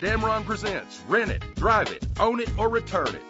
Damron presents Rent It, Drive It, Own It, or Return It.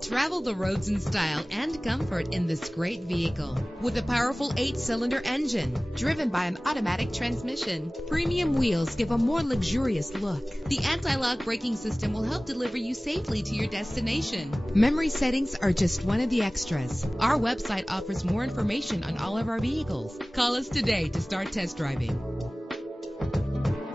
Travel the roads in style and comfort in this great vehicle with a powerful eight-cylinder engine driven by an automatic transmission. Premium wheels give a more luxurious look. The anti-lock braking system will help deliver you safely to your destination. Memory settings are just one of the extras. Our website offers more information on all of our vehicles. Call us today to start test driving.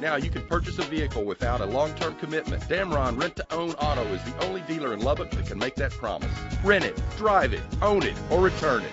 Now you can purchase a vehicle without a long-term commitment. Damron Rent to Own Auto is the only dealer in Lubbock that can make that promise. Rent it, drive it, own it, or return it.